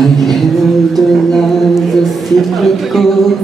I held the lines of secret gold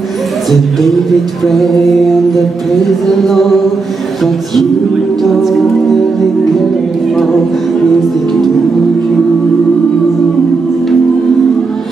The David pray and the praise the Lord But you don't really care for music do you?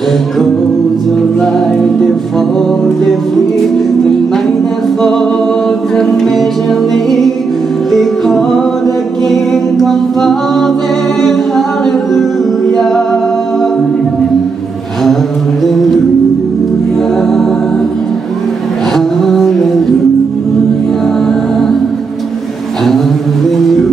The goals of life, they fall, they free The minor fall, the measure me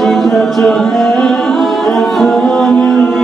다시 찾아내 달콤한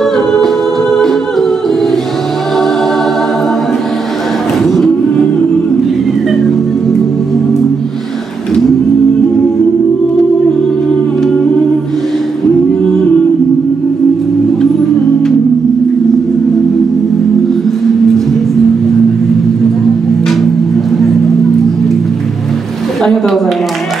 ありがとうございます。